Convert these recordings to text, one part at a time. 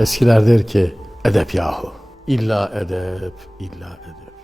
Eskiler der ki edep yahu. İlla edep, illa edep.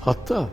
Hatta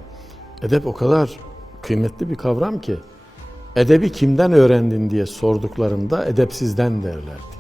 edep o kadar kıymetli bir kavram ki edebi kimden öğrendin diye sorduklarında edepsizden derlerdi.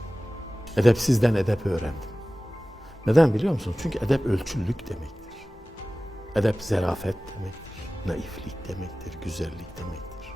Edepsizden edep öğrendim. Neden biliyor musunuz? Çünkü edep ölçülülük demektir. Edep zerafet demektir. Naiflik demektir, güzellik demektir.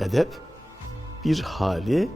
Edep bir hali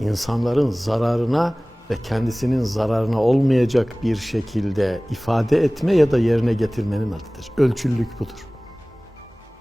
insanların zararına ve kendisinin zararına olmayacak bir şekilde ifade etme ya da yerine getirmenin adıdır. Ölçülülük budur.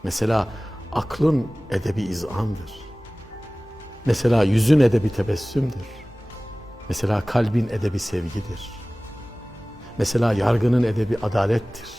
Mesela aklın edebi izandır. Mesela yüzün edebi tebessümdür. Mesela kalbin edebi sevgidir. Mesela yargının edebi adalettir.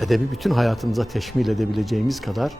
Edebi bütün hayatımıza teşmil edebileceğimiz kadar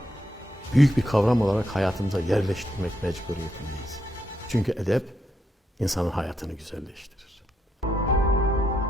büyük bir kavram olarak hayatımıza yerleştirmek mecburiyetindeyiz. Çünkü edep insanın hayatını güzelleştirir.